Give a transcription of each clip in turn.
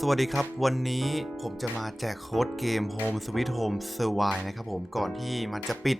สวัสดีครับ วันนี้ผมจะมาแจกโค้ดเกม Home Sweet Home Survive นะครับผมก่อนที่มันจะปิด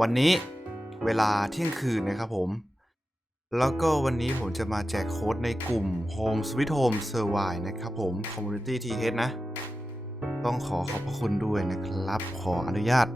วันนี้เวลาเที่ยงคืนนะครับผม แล้วก็วันนี้ผมจะมาแจกโค้ดในกลุ่ม Home Sweet Home Survive นะครับผม Community TH นะ ต้องขอขอบพระคุณด้วยนะครับ ขออนุญาต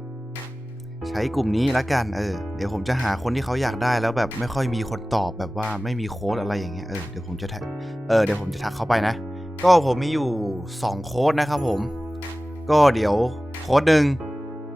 ใช้กลุ่มนี้ละกันเออเดี๋ยวผมจะหาคนที่เขาอยากได้แล้วแบบไม่ค่อยมีคนตอบแบบว่าไม่มีโค้ดอะไรอย่างเงี้ยเออเดี๋ยวผมจะเออเดี๋ยวผมจะทักเขาไปนะ ก็ผมมีอยู่ 2 โค้ดนะครับผม ก็เดี๋ยวโค้ดหนึ่ง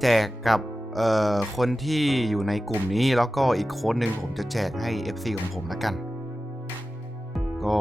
แจกกับเอ่อคนที่อยู่ในกลุ่มนี้แล้วก็อีกโค้ดหนึ่งผมจะแจกให้ FC ของผมละกัน ก็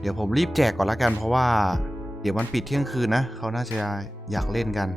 เดี๋ยวผมรีบแจกก่อนละกัน เพราะว่าเดี๋ยวมันปิดเที่ยงคืนนะเขาน่าจะอยากเล่นกัน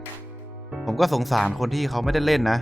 ผมก็สงสารคนที่เขาไม่ได้เล่นนะ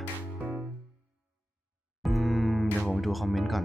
อืมเดี๋ยวผมไปดูคอมเมนต์ก่อน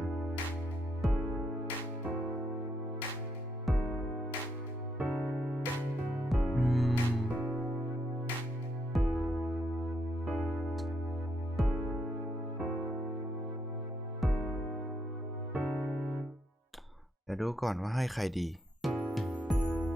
ให้ใครดี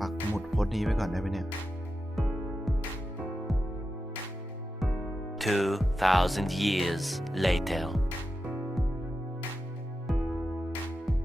ปักหมุดโพสต์นี้ไว้ก่อนได้ไหมเนี่ย2,000 years later.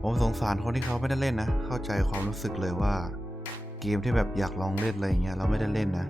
ผมสงสารคนที่เขาไม่ได้เล่นนะ เข้าใจความรู้สึกเลยว่า เกมที่แบบอยากลองเล่นอะไรอย่างเงี้ยเราไม่ได้เล่นนะ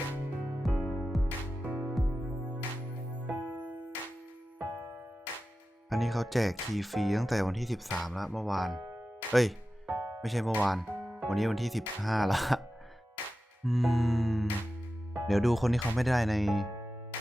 อันนี้เขาแจกคีย์ฟรีตั้งแต่วันที่ 13 แล้วเมื่อวาน เอ้ย ไม่ใช่เมื่อวาน วันนี้วันที่15แล้วอืม เดี๋ยวดูคนที่เขาไม่ได้ใน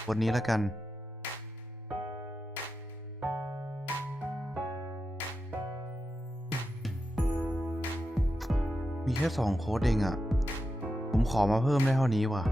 วันนี้แล้วกันมีแค่สองโค้ดเองอะผมขอมาเพิ่มได้เท่านี้ว่ะ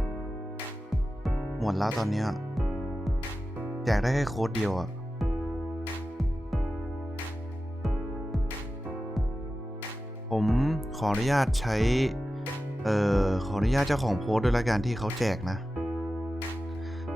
หมดแล้วตอนเนี้ย แจกได้แค่โค้ดเดียวอะ ผมขออนุญาตใช้ เอ่อ ขออนุญาตเจ้าของโพสต์ด้วยละกันที่เขาแจกนะ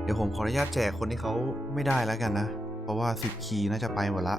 เดี๋ยวผมขออนุญาตแจกคนที่เขาไม่ได้แล้วกันนะ เพราะว่า 10 คีย์น่าจะไปหมดละ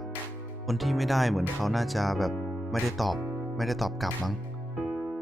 คนที่ไม่ได้เหมือนเขาน่าจะแบบไม่ได้ตอบ ไม่ได้ตอบกลับมั้ง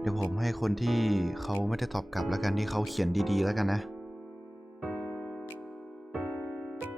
เดี๋ยวผมให้คนที่เขาไม่ได้ตอบกลับแล้วกันที่เขาเขียนดีๆ แล้วกันนะ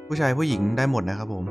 ผู้ชายผู้หญิงได้หมดนะครับผม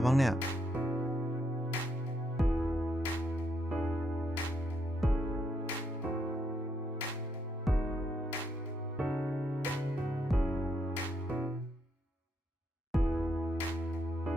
แล้วบ้างเนี่ย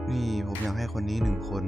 นี่ผมอยากให้คนนี้หนึ่งคน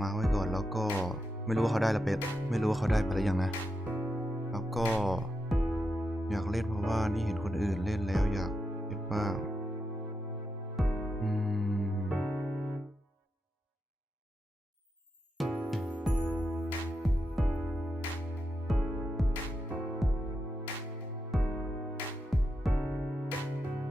มาไว้ก่อนแล้วก็ไม่รู้ว่าเขาได้แล้วเป็ดไม่รู้ว่าเขาได้ไปหรือยังนะ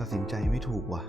ตัดสินใจไม่ถูกว่ะ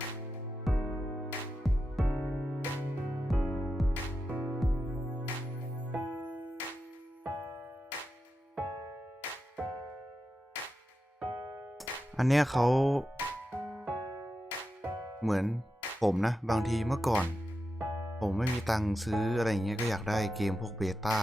อันเนี้ยเขา เหมือนผมนะ บางทีเมื่อก่อน ผมไม่มีตังค์ซื้ออะไรอย่างเงี้ยก็อยากได้เกมพวกเบต้า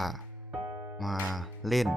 มาเล่น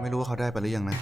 ไม่รู้ว่าเขาได้ไปหรือยังนะ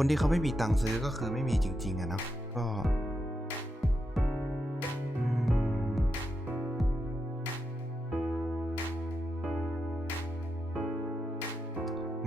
คนที่เขาไม่มีตังค์ซื้อก็คือไม่มีจริง ๆอะเนาะก็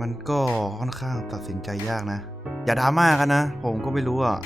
มมันก็ค่อนข้างตัดสินใจยากนะ อย่าดราม่ากันนะ ผมก็ไม่รู้อะ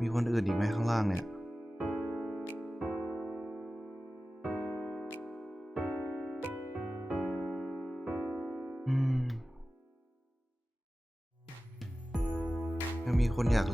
มีคนอื่นอีกไหมข้างล่างเนี่ย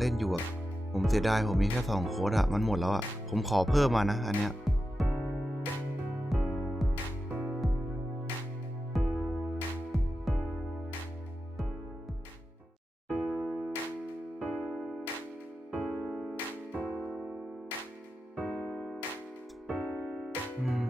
เล่นอยู่อะผมเสียดายผมมีแค่สองโค้ดอะมันหมดแล้วอะผมขอเพิ่มมานะ อันเนี้ย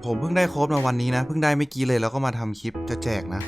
ผมเพิ่งได้โค้ดมาวันนี้นะ เพิ่งได้ไม่กี่เลยแล้วก็มาทำคลิปจะแจกนะ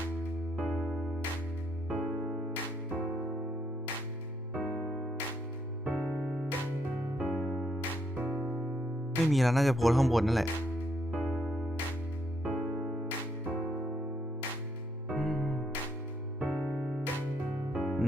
ไม่มีแล้วน่าจะโพสข้างบนนั่นแหละ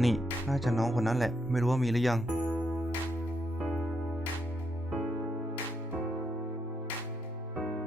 นี่ น่าจะน้องคนนั้นแหละ ไม่รู้ว่ามีหรือยัง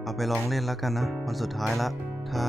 เอาไปลองเล่นแล้วกันนะ วันสุดท้ายละ ถ้า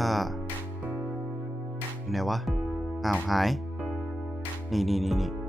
ไหนวะ อ้าว หาย นี่นี่นี่นี่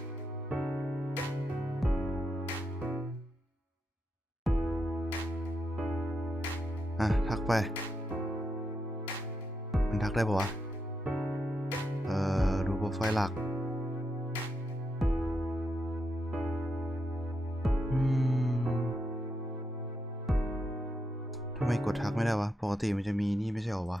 ทำไมกดทักไม่ได้วะ ปกติมันจะมีนี่ไม่ใช่หรอวะ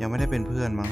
ยังไม่ได้เป็นเพื่อนมั้ง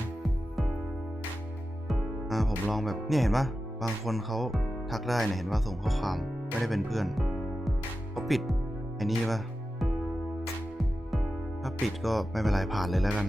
อ่าผมลองแบบเนี่ยเห็นปะบางคนเขาทักได้เนี่ยเห็นว่าส่งข้อความไม่ได้เป็นเพื่อนเขาปิดไอ้นี่ปะถ้าปิดก็ไม่เป็นไรผ่านเลยแล้วกัน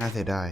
น่าเสียดาย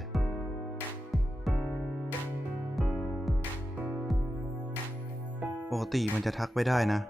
ปกติมันจะทักไปได้นะ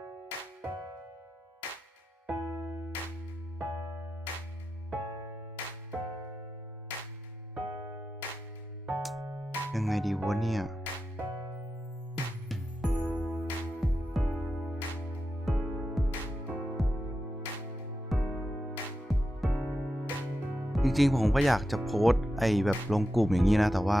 จริงๆ ผมก็อยากจะโพสไอ้แบบลงกลุ่มอย่างนี้นะ แต่ว่า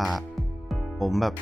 ผมแบบ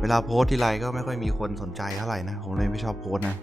เวลาโพสทีไรก็ไม่ค่อยมีคนสนใจเท่าไหร่นะ ผมเลยไม่ชอบโพสนะ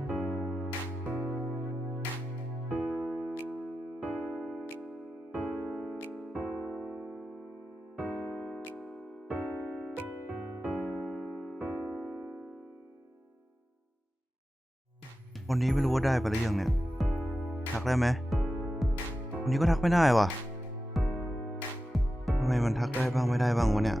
เนี่ย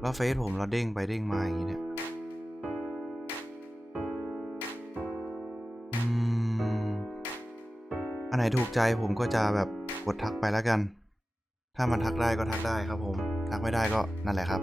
แล้วเฟซผมเราเด้งไปเด้งมาอย่างนี้เนี่ยอืมอันไหนถูกใจผมก็จะแบบกดทักไปแล้วกัน ถ้ามันทักได้ก็ทักได้ครับผม ทักไม่ได้ก็นั่นแหละครับ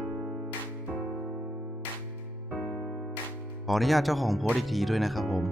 ขออนุญาตเจ้าของโพสต์อีกทีด้วยนะครับผม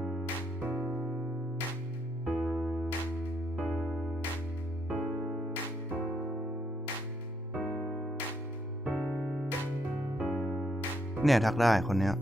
เนี่ยทักได้คนเนี้ย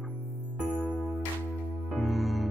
ม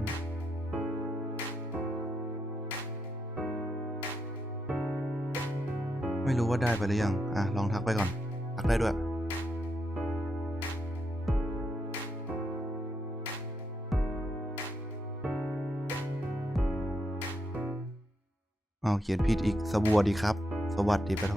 ไม่รู้ว่าได้ไปหรือยัง อะ ลองทักไปก่อน ทักได้ด้วย เอาเขียนผิดอีก สวัสดีครับ สวัสดีปะโท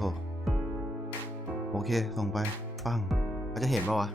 โอเค ส่งไป ปังเขาจะเห็นปะวะ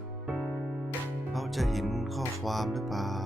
จะเห็นข้อความหรือเปล่า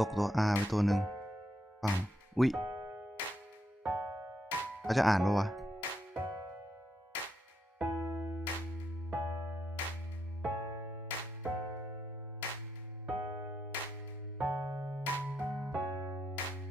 ตกตัว R ไปตัวหนึ่งฟังอุ๊ยเขาจะอ่านปะวะ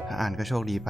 ถ้าอ่านก็โชคดีไป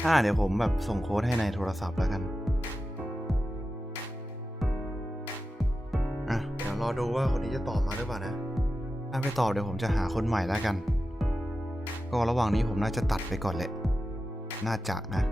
ถ้าอ่านเดี๋ยวผมแบบส่งโค้ดให้ในโทรศัพท์แล้วกัน อะ เดี๋ยวรอดูว่าคนนี้จะตอบมาหรือเปล่านะ ไม่ตอบเดี๋ยวผมจะหาคนใหม่แล้วกัน ก็ระหว่างนี้ผมน่าจะตัดไปก่อนแหละ น่าจะนะ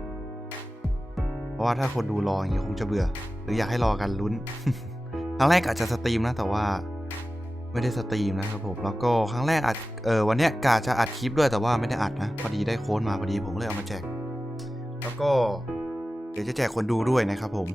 เพราะว่าถ้าคนดูรออย่างนี้คงจะเบื่อ หรืออยากให้รอกันลุ้น ครั้งแรกอาจจะสตรีมนะ แต่ว่าไม่ได้สตรีมนะครับผม แล้วก็ครั้งแรกอัด เออวันเนี้ยกาจะอัดคลิปด้วยแต่ว่าไม่ได้อัดนะ พอดีได้โค้ดมาพอดีผมเลยเอามาแจก แล้วก็เดี๋ยวจะแจกคนดูด้วยนะครับผม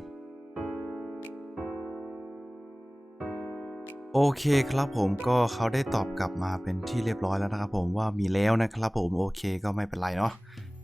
โอเคครับผมก็เขาได้ตอบกลับมาเป็นที่เรียบร้อยแล้วนะครับผมว่ามีแล้วนะครับผมโอเคก็ไม่เป็นไรเนาะ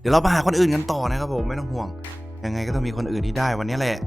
เดี๋ยวเรามาหาคนอื่นกันต่อนะครับผมไม่ต้องห่วง ยังไงก็ต้องมีคนอื่นที่ได้วันนี้แหละ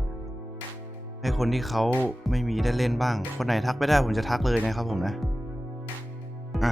ให้คนที่เขาไม่มีได้เล่นบ้าง คนไหนทักไม่ได้ผมจะทักเลยนะครับผมนะอะ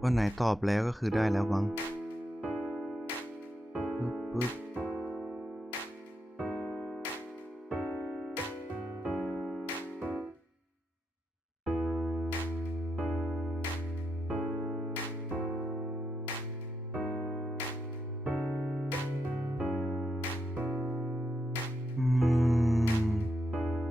คนไหนตอบแล้วก็คือได้แล้วมั้งปึ๊บปึ๊บ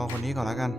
อคนนี้ก่อนแล้วกัน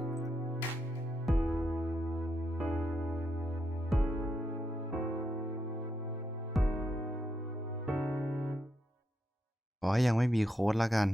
ขอให้ยังไม่มีโค้ดแล้วกัน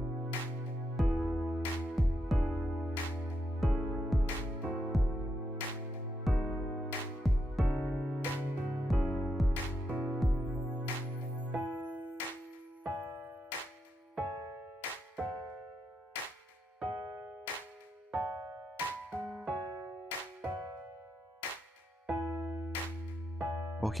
โอเค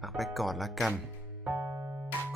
พักไปก่อนแล้วกัน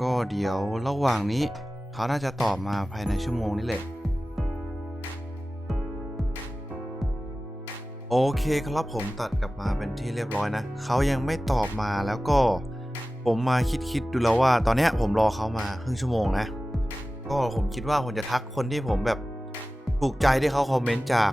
ก็เดี๋ยวระหว่างนี้เขาน่าจะตอบมาภายในชั่วโมงนี้แหละ โอเคครับผมตัดกลับมาเป็นที่เรียบร้อยนะ เขายังไม่ตอบมาแล้วก็ผมมาคิดคิดๆดูแล้วว่า ตอนนี้ผมรอเขามาครึ่งชั่วโมงนะ ก็ผมคิดว่าผมจะทักคนที่ผมแบบถูกใจที่เขาคอมเมนต์จาก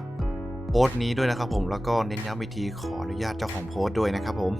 โพสต์นี้ด้วยนะครับผมแล้วก็เน้นย้ำอีกทีขออนุญาตเจ้าของโพสต์ด้วยนะครับผม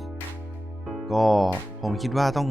ก็ผมคิดว่าต้อง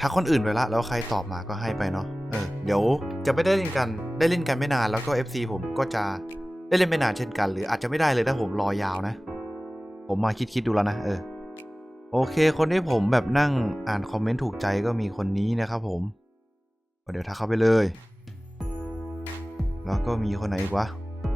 ทักคนอื่นไปละแล้วใครตอบมาก็ให้ไปเนาะเออเดี๋ยวจะไม่ได้เล่นกันได้เล่นกันไม่นานแล้วก็ FC ผมก็จะได้เล่นไม่นานเช่นกัน หรืออาจจะไม่ได้เลยถ้าผมรอยาวนะ ผมมาคิดคิดๆดูแล้วนะเออโอเค คนที่ผมแบบนั่งอ่านคอมเมนต์ถูกใจก็มีคนนี้นะครับผมเดี๋ยวทักเข้าไปเลย แล้วก็มีคนไหนอีกวะ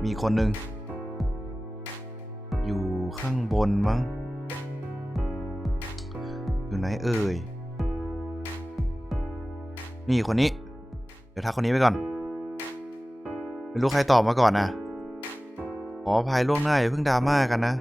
มีคนหนึ่ง อยู่ข้างบนมั้ง อยู่ไหนเอ่ย นี่คนนี้ เดี๋ยวทักคนนี้ไปก่อน ไม่รู้ใครตอบมาก่อนนะ ขออภัยล่วงหน้าอย่าเพิ่งดราม่ากันนะ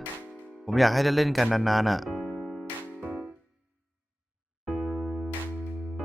ผมอยากให้ได้เล่นกันนานๆอะ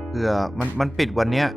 เผื่อมันมันปิดวันเนี้ย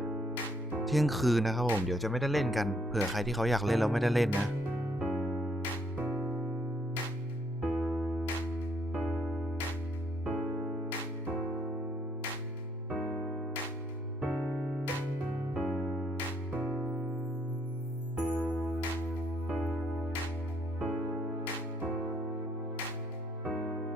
เที่ยงคืนนะครับผมเดี๋ยวจะไม่ได้เล่นกันเผื่อใครที่เขาอยากเล่นแล้วไม่ได้เล่นนะ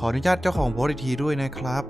ขออนุญาตเจ้าของโพสต์อีกทีด้วยนะครับ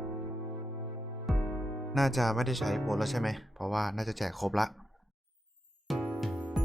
น่าจะไม่ได้ใช้โพสต์แล้วใช่ไหม เพราะว่าน่าจะแจกครบละ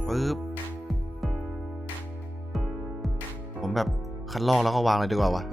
ปึ๊บ ผมแบบคัดลอกแล้วก็วางเลยดีกว่าวะ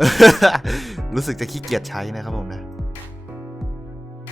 รู้สึกจะขี้เกียจใช้นะครับผมนะ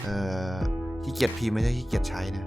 เอ่อ ขี้เกียจพิมพ์ไม่ใช่ขี้เกียจใช้นะ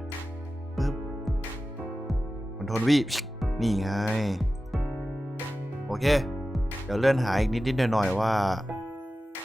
ปึ๊บคอนโทรลวีนี่ไง โอเค เดี๋ยวเลื่อนหาอีกนิดๆหน่อยๆว่า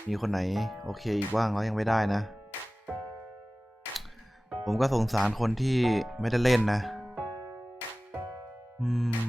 มีคนไหน โอเคอีกบ้างแล้วยังไม่ได้นะ ผมก็สงสารคนที่ไม่ได้เล่นนะอืม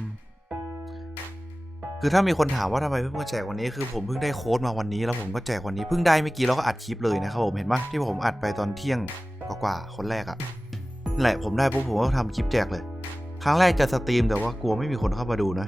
คือถ้ามีคนถามว่าทำไมเพิ่งมาแจกวันนี้คือผมเพิ่งได้โค้ดมาวันนี้แล้วผมก็แจกวันนี้เพิ่งได้เมื่อกี้แล้วก็อัดคลิปเลยนะครับผมเห็นปะที่ผมอัดไปตอนเที่ยงกว่าๆคนแรกอะนั่นแหละผมได้ปุ๊บผมก็ทำคลิปแจกเลย ครั้งแรกจะสตรีมแต่ว่ากลัวไม่มีคนเข้ามาดูนะ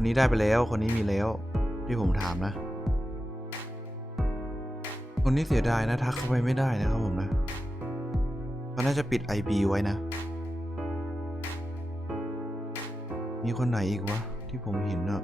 คนนี้ได้ไปแล้ว คนนี้มีแล้วที่ผมถามนะ คนนี้เสียดายนะทักเข้าไปไม่ได้นะครับผมนะเขาน่าจะปิด IB ไว้นะ มีคนไหนอีกวะ ที่ผมเห็นอะ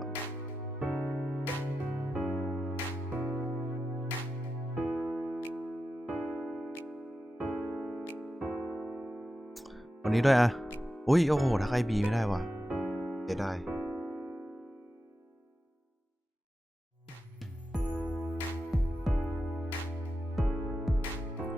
คนนี้ด้วยอะอุ้ย โอ้โหทัก IB ไม่ได้ว่ะเสียดาย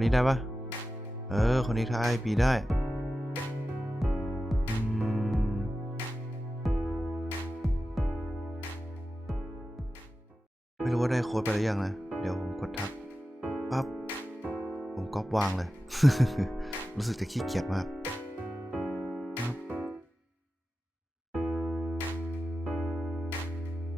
คนนี้ได้ปะเออ คนนี้ถ้าไอปีได้มไม่รู้ว่าได้โค้ดไปหรือยังนะ เดี๋ยวผมกดทัก ปั๊บ ผมก๊อปวางเลย รู้สึกจะขี้เกียจมาก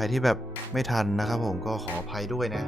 รที่แบบไม่ทันนะครับผมก็ขออภัยด้วยนะ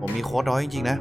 ผมมีโค้ดน้อยจริงๆนะ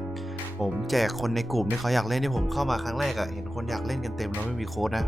ผมแจกคนในกลุ่มที่เขาอยากเล่นที่ผมเข้ามาครั้งแรกอะ่ะเห็นคนอยากเล่นกันเต็มแล้วไม่มีโค้ดนะ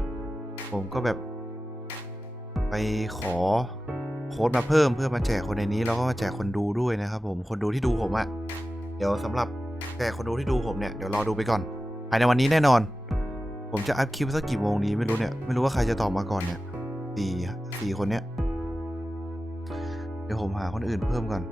ผมก็แบบ ไปขอโค้ดมาเพิ่มเพื่อมาแจกคนในนี้แล้วก็มาแจกคนดูด้วยนะครับผมคนดูที่ดูผมอะ่ะเดี๋ยวสำหรับแจกคนดูที่ดูผมเนี่ยเดี๋ยวรอดูไปก่อนภายในวันนี้แน่นอน ผมจะอัพคลิปสักกี่โมงดีไม่รู้เนี่ยไม่รู้ว่าใครจะตอบมาก่อนเนี่ยสี่สี่คนเนี้ย ดี๋ยวผมหาคนอื่นเพิ่มก่อน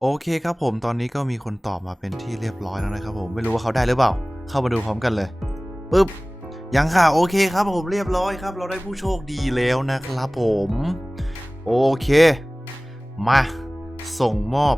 โอเคครับผมตอนนี้ก็มีคนตอบมาเป็นที่เรียบร้อยแล้วนะครับผมไม่รู้ว่าเขาได้หรือเปล่า เข้ามาดูพร้อมกันเลยปึ๊บยังค่ะโอเคครับผมเรียบร้อยครับ เราได้ผู้โชคดีแล้วนะครับผม โอเค มา ส่งมอบ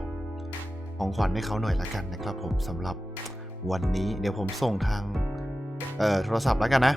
ของขวัญให้เขาหน่อยละกันนะครับผมสำหรับวันนี้เดี๋ยวผมส่งทางโทรศัพท์แล้วกันนะ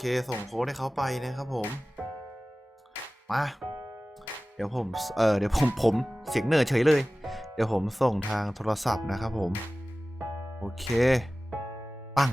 เคส่งโค้ดให้เขาไปนะครับผม มา เดี๋ยวผม เออเดี๋ยวผมผมเสียงเหนื่อยเฉยเลย เดี๋ยวผมส่งทางโทรศัพท์นะครับผม โอเค ปั้ง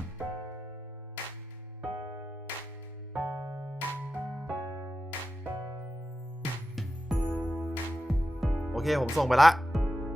โอเค ผมส่งไปละ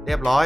เรียบร้อย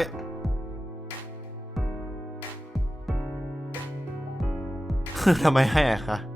ทำไมให้อะคะ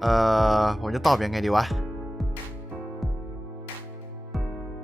เอ่อ ผมจะตอบยังไงดีวะ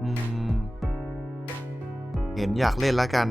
อืม เห็นอยากเล่นแล้วกัน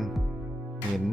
เห็น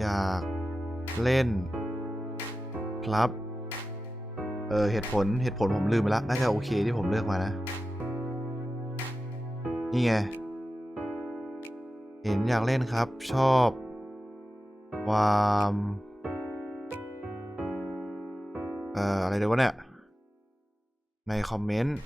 อยากเล่น ครับ เออ เหตุผล เหตุผลผมลืมไปแล้ว น่าจะโอเคที่ผมเลือกมานะ นี่ไง เห็นอยากเล่นครับ ชอบ ความ เอ่อ อะไรเดี๋ยวะเนี่ย ในคอมเมนต์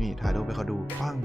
นี่ถ่ายรูปให้เขาดู ปั้ง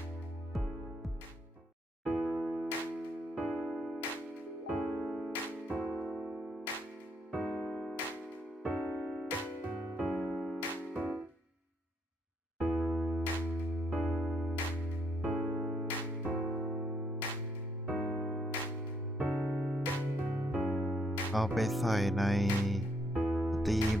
สตรีม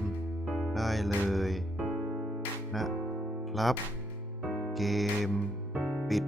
ได้เลยนะครับ เกมปิด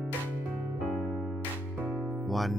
วัน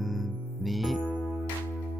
นี้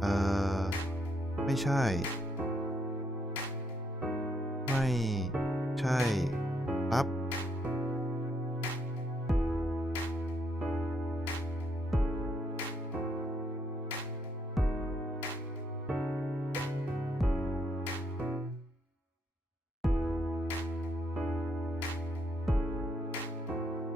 เอ่อ ไม่ใช่ ไม่ใช่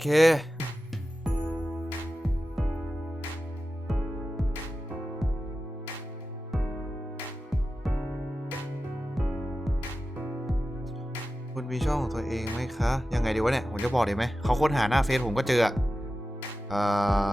เค คุณมีช่องของตัวเองไหมคะ ยังไงดีวะเนี่ย ผมจะบอกได้ไหม เขาค้นหาหน้าเฟซผมก็เจออะเอ่อ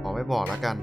ขอไม่บอกแล้วกัน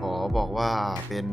ขอบอกว่าเป็น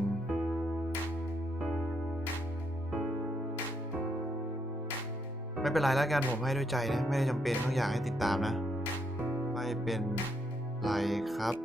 ไม่เป็นไรแล้วกันผมให้ด้วยใจนะไม่ได้จำเป็นต้องอยากให้ติดตามนะ ไม่เป็นไรครับ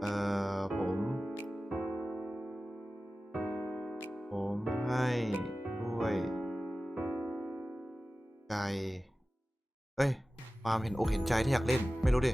เอ่อผม ผมให้ด้วยใจเอ้ยความเห็นอกเห็นใจที่อยากเล่นไม่รู้ดิ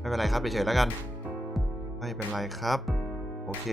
ไม่เป็นไรครับเฉยๆแล้วกัน ไม่เป็นไรครับ โอเค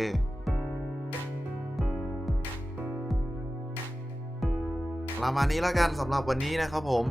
ประมาณนี้แล้วกันสำหรับวันนี้นะครับผม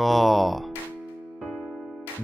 ก็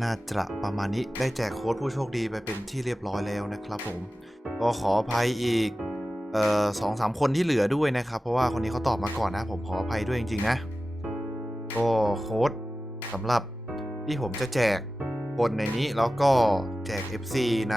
น่าจะประมาณนี้ได้แจกโค้ดผู้โชคดีไปเป็นที่เรียบร้อยแล้วนะครับผม ก็ขออภัยอีกสองสามคนที่เหลือด้วยนะครับ เพราะว่าคนนี้เขาตอบมาก่อนนะ ผมขออภัยด้วยจริงๆนะ ก็โค้ดสำหรับที่ผมจะแจกคนในนี้แล้วก็แจก FC ใน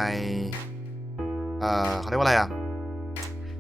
เอ่อเขาเรียกว่าอะไรอะ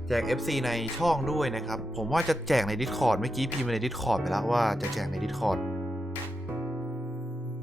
แจก FC ในช่องด้วยนะครับ ผมว่าจะแจกใน Discord เมื่อกี้พิมพ์ใน Discord ไปแล้วว่าจะแจกใน Discord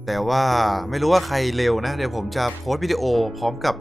แต่ว่าไม่รู้ว่าใครเร็วนะ เดี๋ยวผมจะโพสต์วิดีโอพร้อมกับ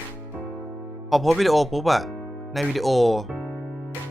พอโพสต์วิดีโอปุ๊บอะในวิดีโอ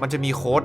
มันจะมีโค้ด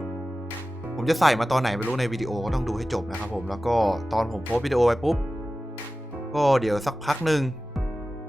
ผมจะใส่มาตอนไหนไม่รู้ในวิดีโอก็ต้องดูให้จบนะครับผมแล้วก็ตอนผมโพสต์วิดีโอไปปุ๊บ ก็เดี๋ยวสักพักหนึ่ง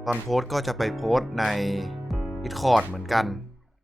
ตอนโพสต์ก็จะไปโพสต์ใน Discord เหมือนกัน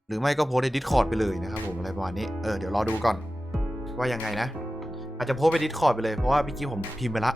หรือไม่ก็โพสต์ใน Discord ไปเลยนะครับผมอะไรประมาณนี้เออเดี๋ยวรอดูก่อน ว่ายังไงนะ อาจจะโพสต์ไป Discord ไปเลย เพราะว่าเมื่อกี้ผมพิมพ์ไปละ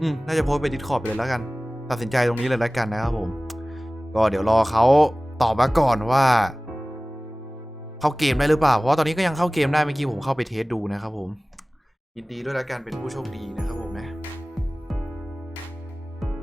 อืมน่าจะโพสต์ไป Discord ไปเลยแล้วกัน ตัดสินใจตรงนี้เลยแล้วกันนะครับผม ก็เดี๋ยวรอเขาตอบมาก่อนว่า เข้าเกมได้หรือเปล่า เพราะว่าตอนนี้ก็ยังเข้าเกมได้เมื่อกี้ผมเข้าไปเทสดูนะครับผมยินดีด้วยแล้วกันเป็นผู้โชคดีนะครับผมนะ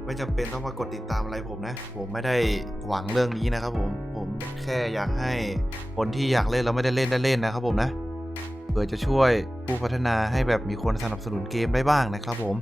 ไม่จำเป็นต้องมากดติดตามอะไรผมนะ ผมไม่ได้หวังเรื่องนี้นะครับผมผมแค่อยากให้คนที่อยากเล่นแล้วไม่ได้เล่นได้เล่นนะครับผมนะเพื่อจะช่วยผู้พัฒนาให้แบบมีคนสนับสนุนเกมได้บ้างนะครับผม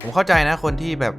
ผมเข้าใจนะคนที่แบบ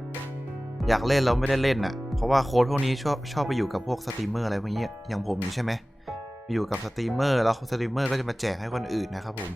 อยากเล่นแล้วไม่ได้เล่นอะ เพราะว่าโค้ดพวกนี้ชอบชอบไปอยู่กับพวกสตรีมเมอร์อะไรพวกนี้อย่างผมอย่างนี้ใช่ไหมไปอยู่กับสตรีมเมอร์แล้วสตรีมเมอร์ก็จะมาแจกให้คนอื่นนะครับผม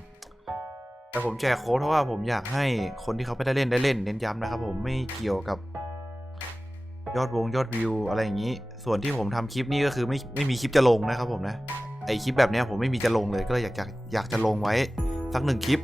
แต่ผมแจกโค้ดเพราะว่าผมอยากให้คนที่เขาไม่ได้เล่นได้เล่นเน้นย้ำนะครับผมไม่เกี่ยวกับ ยอดวงยอดวิวอะไรอย่างนี้ ส่วนที่ผมทำคลิปนี้ก็คือไม่ไม่มีคลิปจะลงนะครับผมนะไอคลิปแบบนี้ผมไม่มีจะลงเลยก็เลยอยากอยากอยากจะลงไว้สักหนึ่งคลิป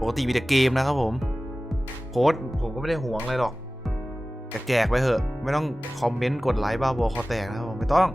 ปกติมีแต่เกมนะครับผม โพสผมก็ไม่ได้หวงอะไรหรอกแจกแจกไปเถอะ ไม่ต้องคอมเมนต์กดไลค์บ้าบอคอแตกนะครับผมไม่ต้อง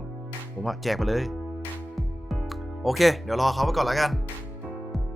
ผมแจกไปเลย โอเค เดี๋ยวรอเขาไปก่อนแล้วกัน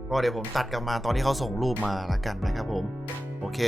ก็เดี๋ยวผมตัดกลับมาตอนที่เขาส่งรูปมาแล้วกันนะครับผม โอเค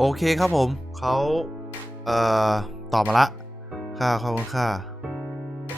โอเคครับผมเขาเอ่อตอบมาละ ค่าขอบคุณค่า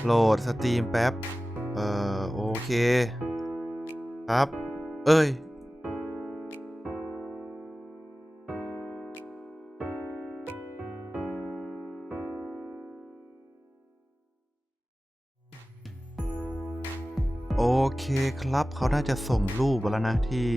โหลดสตรีมแป๊บ เอ่อ โอเค ครับ เอ้ย โอเคครับเขาน่าจะส่งรูปมาแล้วนะที่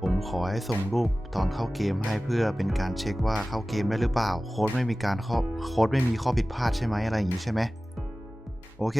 ผมขอให้ส่งรูปตอนเข้าเกมให้เพื่อเป็นการเช็คว่าเข้าเกมได้หรือเปล่า โค้ดไม่มีการข้อโค้ดไม่มีข้อผิดพลาดใช่ไหมอะไรอย่างนี้ใช่ไหมโอเค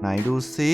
ไหนดูซิ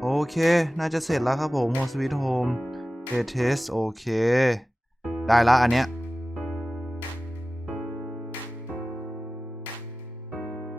โอเค น่าจะเสร็จแล้วครับผม Home Sweet Home a Test โอเค ได้ละอันเนี้ย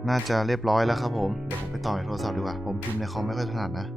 น่าจะเรียบร้อยแล้วครับผม เดี๋ยวผมไปต่อในโทรศัพท์ดีกว่า ผมพิมพ์ในคอมไม่ค่อยถนัดนะ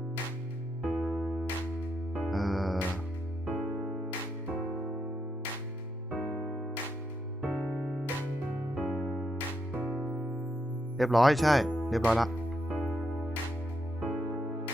รียบร้อยใช่ เรียบร้อยละ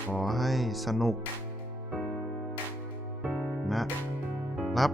ขอให้สนุก นะรับ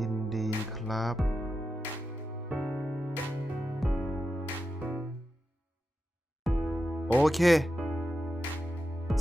ยินดีครับ โอเค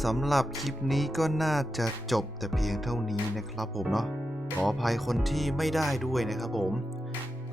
สำหรับคลิปนี้ก็น่าจะจบแต่เพียงเท่านี้นะครับผมเนาะ ขออภัยคนที่ไม่ได้ด้วยนะครับผม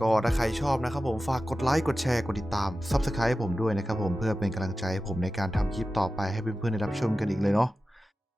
ก็ถ้าใครชอบนะครับผมฝากกดไลค์กดแชร์กดติดตาม Subscribe ให้ผมด้วยนะครับผมเพื่อเป็นกำลังใจให้ผมในการทำคลิปต่อไปให้เพื่อนๆได้รับชมกันอีกเลยเนาะ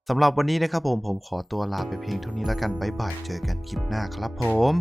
สำหรับวันนี้นะครับผมผมขอตัวลาไปเพียงเท่านี้แล้วกันบ๊ายบายเจอกันคลิปหน้าครับผม